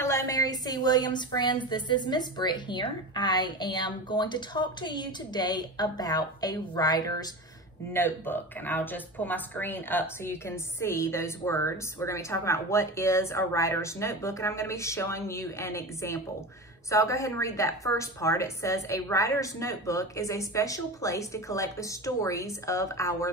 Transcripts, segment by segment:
Hello, Mary C. Williams friends. This is Miss Britt here. I am going to talk to you today about a writer's notebook. And I'll just pull my screen up so you can see those words. We're gonna be talking about what is a writer's notebook, and I'm gonna be showing you an example. So I'll go ahead and read that first part. It says, a writer's notebook is a special place to collect the stories of our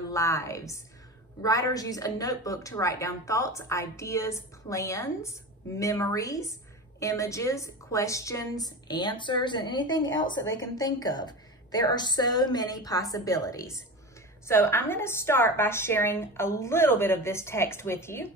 lives. Writers use a notebook to write down thoughts, ideas, plans, memories, images, questions, answers, and anything else that they can think of. There are so many possibilities. So I'm gonna start by sharing a little bit of this text with you.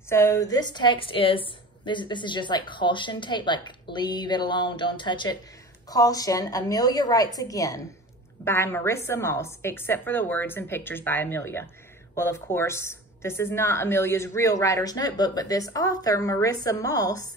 So this text is, this, this is just like caution tape, like leave it alone, don't touch it. Caution, Amelia writes again by Marissa Moss, except for the words and pictures by Amelia. Well, of course, this is not Amelia's real writer's notebook, but this author, Marissa Moss,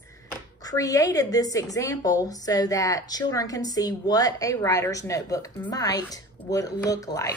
created this example so that children can see what a writer's notebook might would look like.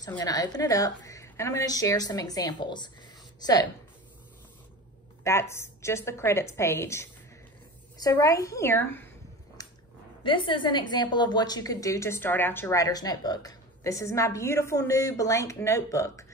So I'm gonna open it up and I'm gonna share some examples. So that's just the credits page. So right here, this is an example of what you could do to start out your writer's notebook. This is my beautiful new blank notebook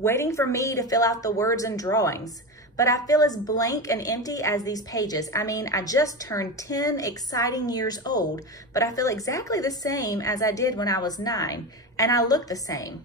waiting for me to fill out the words and drawings. But I feel as blank and empty as these pages. I mean, I just turned 10 exciting years old, but I feel exactly the same as I did when I was nine, and I look the same.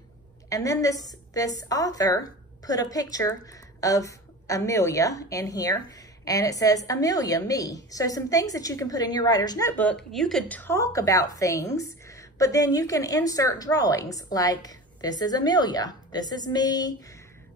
And then this, this author put a picture of Amelia in here, and it says, Amelia, me. So some things that you can put in your writer's notebook, you could talk about things, but then you can insert drawings like this is Amelia. This is me.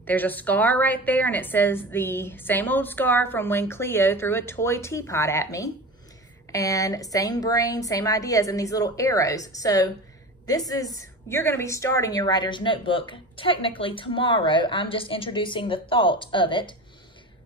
There's a scar right there and it says the same old scar from when Cleo threw a toy teapot at me. And same brain, same ideas and these little arrows. So this is, you're gonna be starting your writer's notebook technically tomorrow. I'm just introducing the thought of it.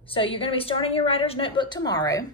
So you're gonna be starting your writer's notebook tomorrow.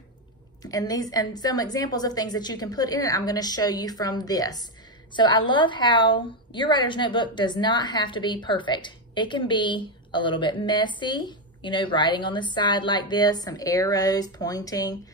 And these and some examples of things that you can put in it, I'm gonna show you from this. So I love how your writer's notebook does not have to be perfect. It can be a little bit messy, you know, writing on the side like this, some arrows pointing,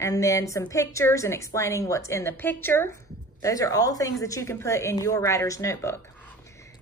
and then some pictures and explaining what's in the picture. Those are all things that you can put in your writer's notebook.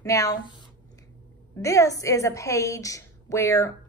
Now, this is a page where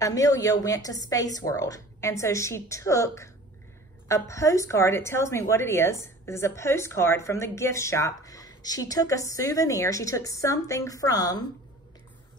Amelia went to Space World. And so she took a postcard. It tells me what it is. This is a postcard from the gift shop. She took a souvenir. She took something from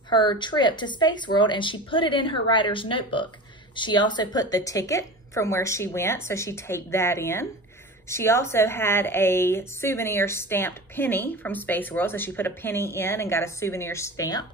her trip to Space World and she put it in her writer's notebook. She also put the ticket from where she went, so she taped that in. She also had a souvenir stamped penny from Space World, so she put a penny in and got a souvenir stamp.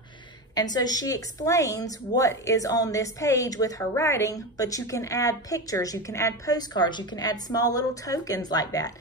And so she explains what is on this page with her writing, but you can add pictures, you can add postcards, you can add small little tokens like that.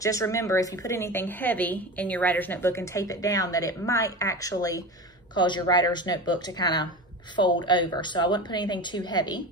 Just remember, if you put anything heavy in your writer's notebook and tape it down, that it might actually cause your writer's notebook to kind of fold over. So I wouldn't put anything too heavy.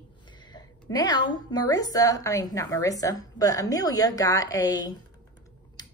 Now, Marissa, I mean, not Marissa, but Amelia got a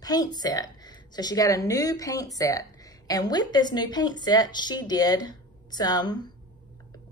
paint set. So she got a new paint set. And with this new paint set, she did some,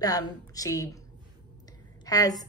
um, she has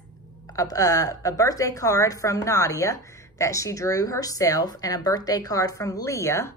a, a, a, birthday card from Nadia that she drew herself and a birthday card from Leah.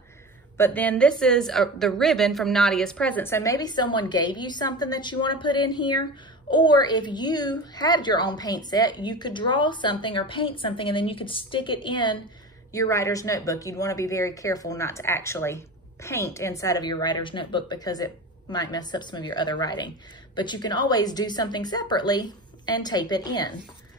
But then this is a, the ribbon from Nadia's present. So maybe someone gave you something that you want to put in here. Or if you had your own paint set, you could draw something or paint something and then you could stick it in your writer's notebook. You'd want to be very careful not to actually paint inside of your writer's notebook because it might mess up some of your other writing. But you can always do something separately and tape it in.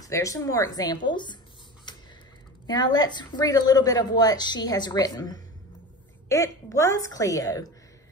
So there's some more examples. Now let's read a little bit of what she has written. It was Cleo.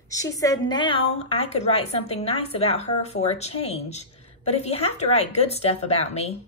She said now I could write something nice about her for a change. But if you have to write good stuff about me,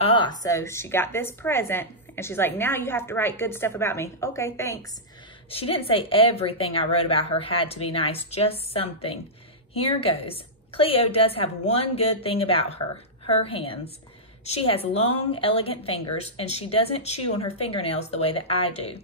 ah, so she got this present and she's like, now you have to write good stuff about me. Okay, thanks. She didn't say everything I wrote about her had to be nice, just something. Here goes. Cleo does have one good thing about her, her hands. She has long, elegant fingers, and she doesn't chew on her fingernails the way that I do.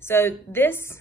So this,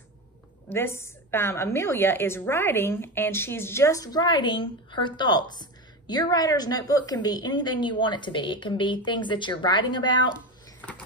this um, Amelia is writing, and she's just writing her thoughts. Your writer's notebook can be anything you want it to be. It can be things that you're writing about,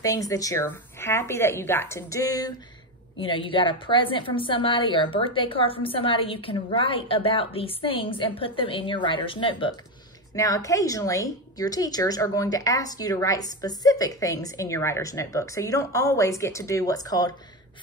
things that you're happy that you got to do, you know, you got a present from somebody or a birthday card from somebody, you can write about these things and put them in your writer's notebook. Now, occasionally, your teachers are going to ask you to write specific things in your writer's notebook. So you don't always get to do what's called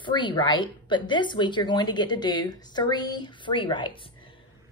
free write, but this week you're going to get to do three free writes.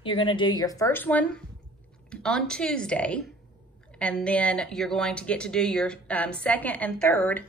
You're gonna do your first one on Tuesday, and then you're going to get to do your um, second and third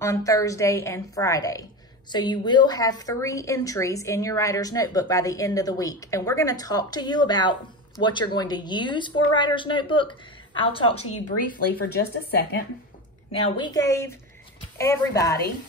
on Thursday and Friday. So you will have three entries in your writer's notebook by the end of the week. And we're gonna talk to you about what you're going to use for writer's notebook. I'll talk to you briefly for just a second. Now we gave everybody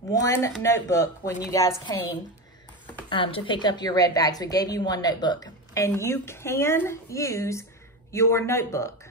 one notebook when you guys came um, to pick up your red bags. We gave you one notebook and you can use your notebook,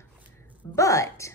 but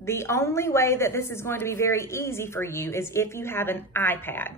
the only way that this is going to be very easy for you is if you have an iPad.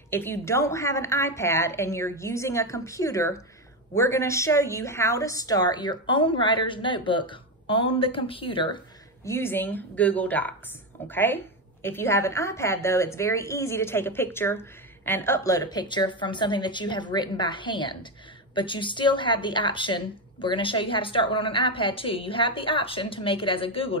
If you don't have an iPad and you're using a computer, we're gonna show you how to start your own writer's notebook on the computer using Google Docs, okay? If you have an iPad though, it's very easy to take a picture and upload a picture from something that you have written by hand, but you still have the option, we're gonna show you how to start one on an iPad too. You have the option to make it as a Google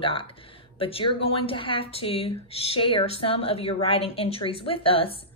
Doc but you're going to have to share some of your writing entries with us.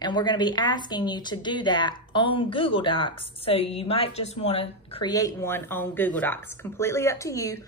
And we're gonna be asking you to do that on Google Docs. So you might just wanna create one on Google Docs, completely up to you,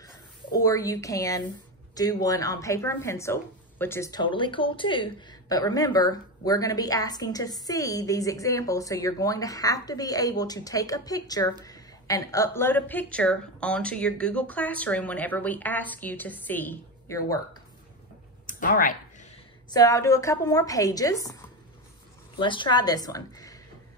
or you can do one on paper and pencil, which is totally cool too. But remember, we're gonna be asking to see these examples. So you're going to have to be able to take a picture and upload a picture onto your Google Classroom whenever we ask you to see your work. All right, so I'll do a couple more pages. Let's try this one.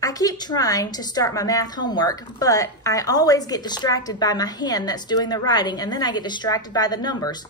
I keep trying to start my math homework, but I always get distracted by my hand that's doing the writing, and then I get distracted by the numbers.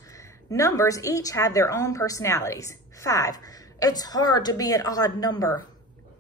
Numbers each have their own personalities. Five, it's hard to be an odd number,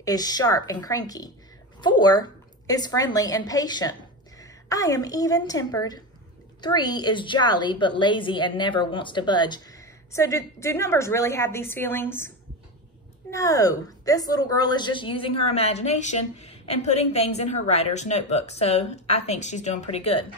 is sharp and cranky. Four is friendly and patient. I am even-tempered. Three is jolly but lazy and never wants to budge. So do, do numbers really have these feelings? No, this little girl is just using her imagination and putting things in her writer's notebook. So I think she's doing pretty good.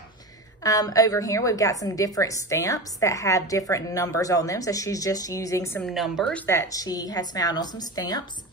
Um, over here, we've got some different stamps that have different numbers on them. So she's just using some numbers that she has found on some stamps.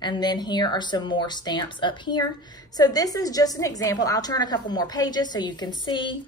And then here are some more stamps up here. So this is just an example. I'll turn a couple more pages so you can see.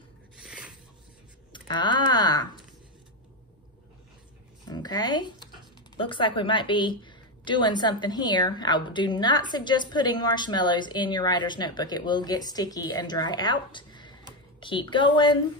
Ah. Okay. Looks like we might be doing something here. I do not suggest putting marshmallows in your writer's notebook. It will get sticky and dry out. Keep going.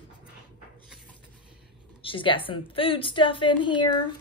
She's got some food stuff in here.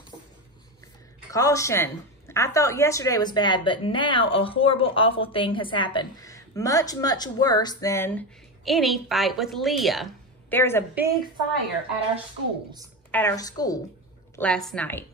Caution. I thought yesterday was bad, but now a horrible, awful thing has happened. Much, much worse than any fight with Leah. There is a big fire at our schools, at our school last night.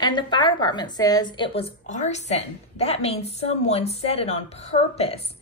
And the fire department says it was arson. That means someone set it on purpose.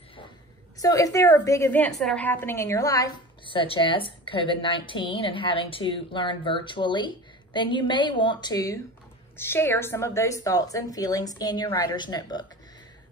So if there are big events that are happening in your life, such as COVID-19 and having to learn virtually, then you may want to share some of those thoughts and feelings in your writer's notebook.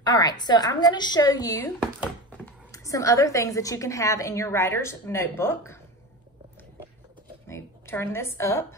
All right, so I'm gonna show you some other things that you can have in your writer's notebook turn this up.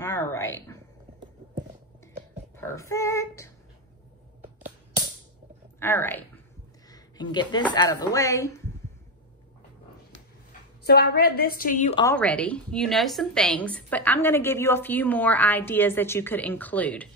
All right. Perfect. All right. And get this out of the way. So I read this to you already. You know some things, but I'm going to give you a few more ideas that you could include.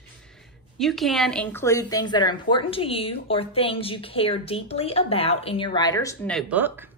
You can include things that are important to you or things you care deeply about in your writer's notebook.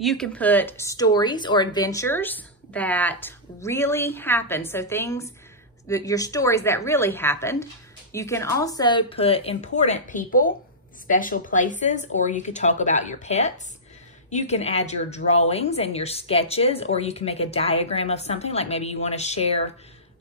You can put stories or adventures that really happened. So things, your stories that really happened. You can also put important people, special places, or you could talk about your pets. You can add your drawings and your sketches, or you can make a diagram of something, like maybe you want to share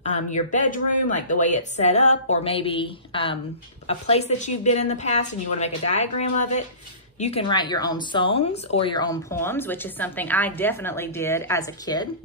um, your bedroom, like the way it's set up, or maybe um, a place that you've been in the past and you want to make a diagram of it. You can write your own songs or your own poems, which is something I definitely did as a kid.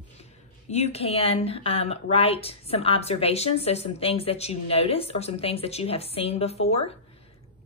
You can um, write some observations, so some things that you notice or some things that you have seen before.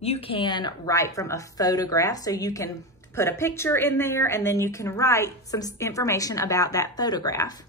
You can write from a photograph, so you can put a picture in there and then you can write some information about that photograph.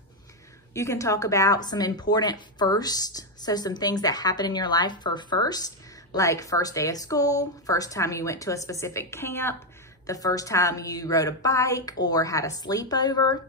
You can talk about some important first, so some things that happen in your life for first, like first day of school, first time you went to a specific camp, the first time you rode a bike or had a sleepover.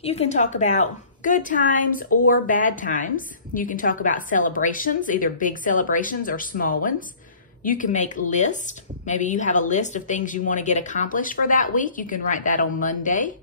You can talk about good times or bad times. You can talk about celebrations, either big celebrations or small ones. You can make lists. Maybe you have a list of things you want to get accomplished for that week. You can write that on Monday.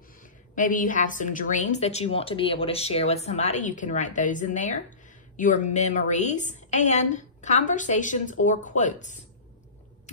Maybe you have some dreams that you want to be able to share with somebody. You can write those in there. Your memories and conversations or quotes.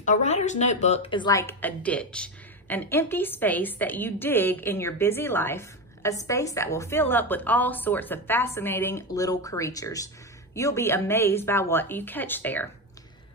A writer's notebook is like a ditch, an empty space that you dig in your busy life, a space that will fill up with all sorts of fascinating little creatures. You'll be amazed by what you catch there.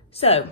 So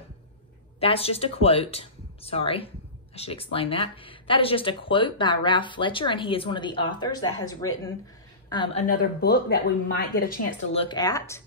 that's just a quote. Sorry, I should explain that. That is just a quote by Ralph Fletcher, and he is one of the authors that has written um, another book that we might get a chance to look at.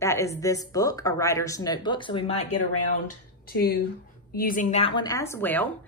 That is this book, A Writer's Notebook, so we might get around to using that one as well.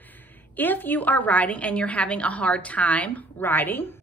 If you are writing and you're having a hard time writing,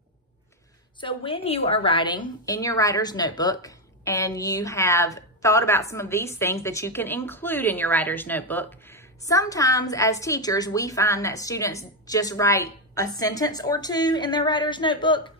so when you are writing in your writer's notebook and you have thought about some of these things that you can include in your writer's notebook, Sometimes as teachers, we find that students just write a sentence or two in their writer's notebook.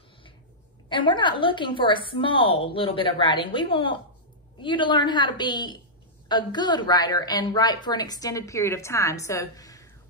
And we're not looking for a small little bit of writing. We want you to learn how to be a good writer and write for an extended period of time. So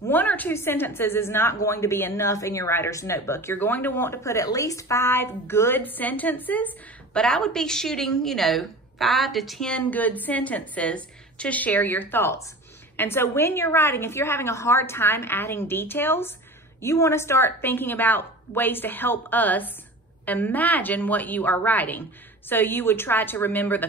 one or two sentences is not going to be enough in your writer's notebook. You're going to want to put at least five good sentences, but I would be shooting, you know, five to 10 good sentences to share your thoughts. And so when you're writing, if you're having a hard time adding details, you want to start thinking about ways to help us imagine what you are writing. So you would try to remember the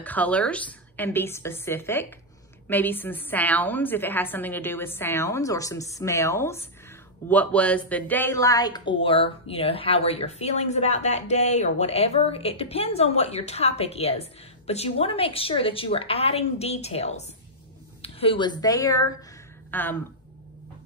colors and be specific. Maybe some sounds, if it has something to do with sounds, or some smells. What was the day like, or, you know, how were your feelings about that day, or whatever. It depends on what your topic is, but you want to make sure that you are adding details who was there, um,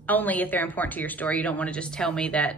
only if they're important to your story. You don't want to just tell me that,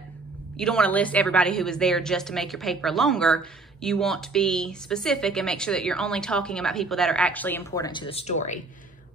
you don't want to list everybody who was there just to make your paper longer. You want to be specific and make sure that you're only talking about people that are actually important to the story.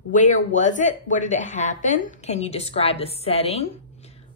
Where was it? Where did it happen? Can you describe the setting?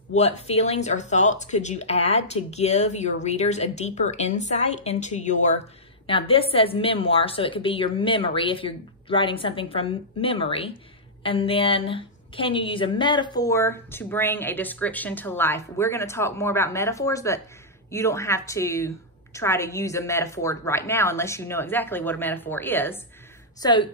What feelings or thoughts could you add to give your readers a deeper insight into your, now this says memoir, so it could be your memory if you're writing something from memory. And then can you use a metaphor to bring a description to life? We're going to talk more about metaphors, but you don't have to try to use a metaphor right now unless you know exactly what a metaphor is. So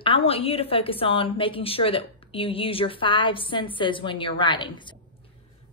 I want you to focus on making sure that you use your five senses when you're writing.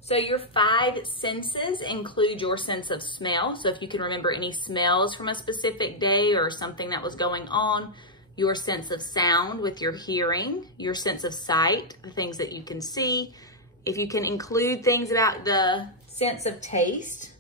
So your five senses include your sense of smell. So if you can remember any smells from a specific day or something that was going on, your sense of sound with your hearing, your sense of sight, the things that you can see. If you can include things about the sense of taste.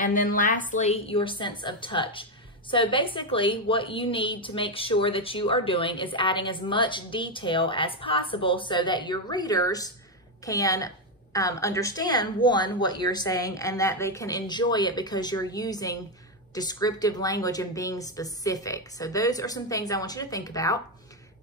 And then lastly, your sense of touch. So basically what you need to make sure that you are doing is adding as much detail as possible so that your readers can um, understand one, what you're saying and that they can enjoy it because you're using descriptive language and being specific. So those are some things I want you to think about.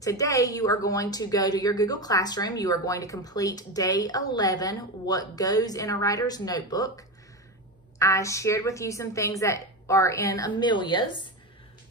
Today, you are going to go to your Google Classroom. You are going to complete day 11, what goes in a writer's notebook. I shared with you some things that are in Amelia's.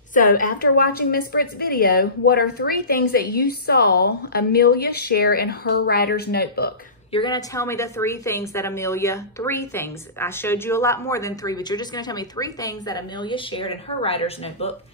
So after watching Miss Britt's video, what are three things that you saw Amelia share in her writer's notebook? You're gonna tell me the three things that Amelia, three things. I showed you a lot more than three, but you're just gonna tell me three things that Amelia shared in her writer's notebook.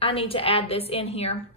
I need to add this in here.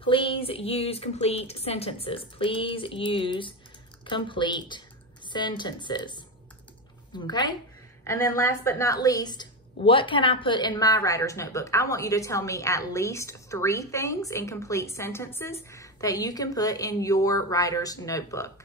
Please use complete sentences. Please use complete sentences. Okay? And then last but not least, what can I put in my writer's notebook? I want you to tell me at least three things in complete sentences that you can put in your writer's notebook.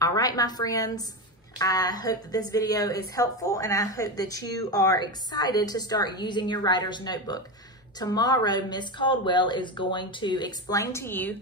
All right, my friends, I hope that this video is helpful and I hope that you are excited to start using your writer's notebook. Tomorrow, Miss Caldwell is going to explain to you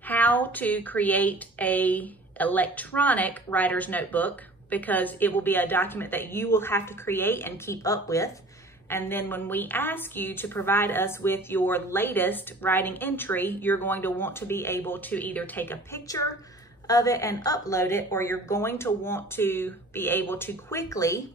how to create a electronic writer's notebook because it will be a document that you will have to create and keep up with. And then when we ask you to provide us with your latest writing entry, you're going to want to be able to either take a picture of it and upload it, or you're going to want to be able to quickly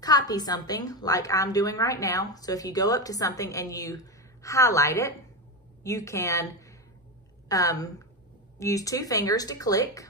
copy something like I'm doing right now. So if you go up to something and you highlight it, you can um, use two fingers to click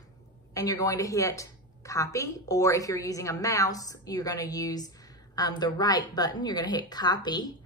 and you're going to hit copy, or if you're using a mouse, you're gonna use um, the right button, you're gonna hit copy,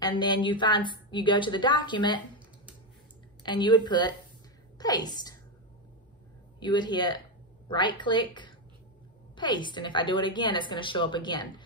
and then you find, you go to the document and you would put paste. You would hit right click, paste, and if I do it again, it's gonna show up again.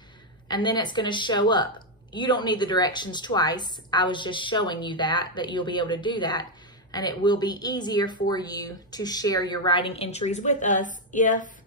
And then it's gonna show up. You don't need the directions twice. I was just showing you that, that you'll be able to do that and it will be easier for you to share your writing entries with us if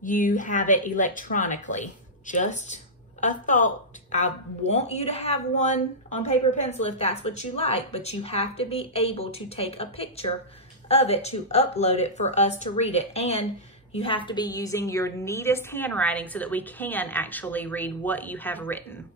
you have it electronically. Just a thought. I want you to have one on paper pencil if that's what you like, but you have to be able to take a picture of it to upload it for us to read it. And you have to be using your neatest handwriting so that we can actually read what you have written.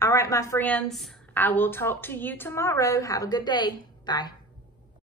All right, my friends, I will talk to you tomorrow. Have a good day. Bye.